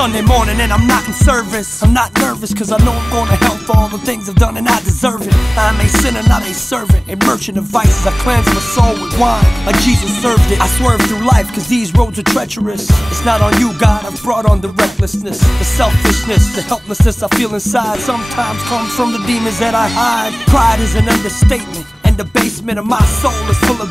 Sunday morning and I'm not in service. I'm not nervous cause I know I'm gonna help for all the things I've done and I deserve it. I'm a sinner, not a servant. A merchant of vices. I cleanse my soul with wine like Jesus served it. I swerve through life cause these roads are treacherous. It's not on you, God. I've brought on the recklessness, the selfishness, the helplessness I feel inside. Sometimes comes from the demons that I hide. Pride is an understatement. The basement of my soul is full of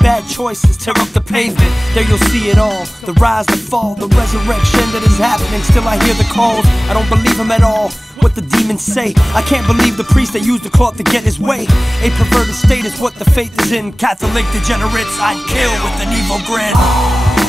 bad choices. Tear up the pavement, there you'll see it all. The rise, the fall, the resurrection that is happening. Still, I hear the calls. I don't believe them at all. What the demons say. I can't believe the priest that used the cloth to get his way. A perverted state is what the faith is in. Catholic degenerates, I'd kill with an evil grin.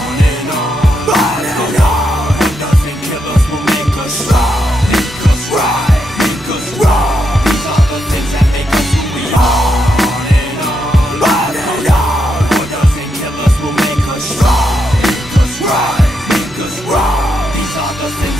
opposite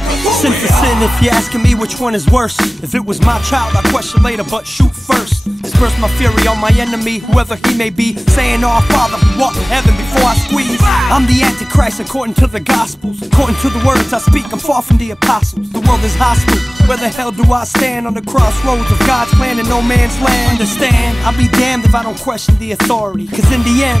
Sin for sin, if you're asking me which one is worse. If it was my child, I'd question later, but shoot first. Disperse my fury on my enemy, whoever he may be. Saying, Our Father who art in heaven before I squeeze. I'm the Antichrist according to the Gospels. According to the words I speak, I'm far from the apostles. The world is hostile. Where the hell do I stand on the crossroads of God's plan and no man's land? Understand, I'll be damned if I don't question the authority. Cause in the end,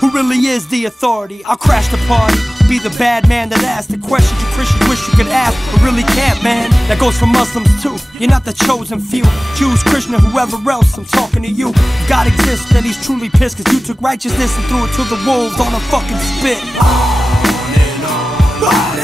who really is the authority? I'll crash the party, be the bad man that asks the questions you Christians wish you could ask, really can't, man. That goes for Muslims too. You're not the chosen few. Jews, or whoever else, I'm talking to you. If God exists, then he's truly pissed, cause you took righteousness and threw it to the wolves on a fucking spit. God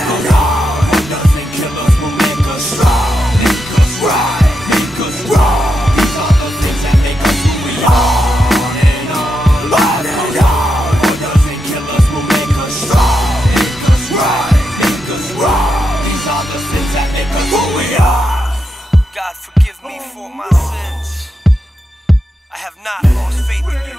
not lost faith in you.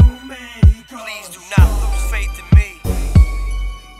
Please do not lose faith in me.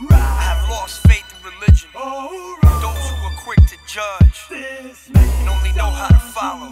I have lost faith in religion. Those who are quick to judge and only know how to follow.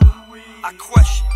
I question,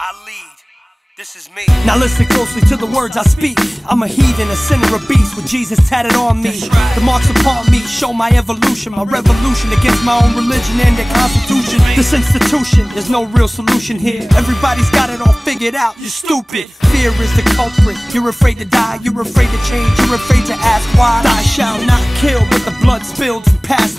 I lead. This is me. Now listen closely to the words I speak. I'm a heathen, a sinner, a beast with Jesus tatted on me. The marks upon me show my evolution, my revolution against my own religion and the constitution. This institution, there's no real solution here. Everybody's got it all figured out. You're stupid. Fear is the culprit. You're afraid to die, you're afraid to change, you're afraid to ask why. Thou shalt not kill, but the blood spilled from past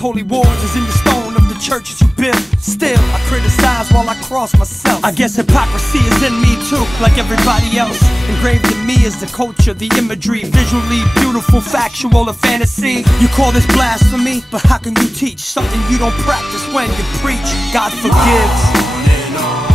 holy wars is in the stone of the churches you built. Still, I criticize while I cross myself. I guess hypocrisy is in me too, like everybody else. Engraved in me is the culture, the imagery, visually beautiful, factual, or fantasy. You call this blasphemy, but how can you teach something you don't practice when you preach? God forgives.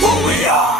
Who.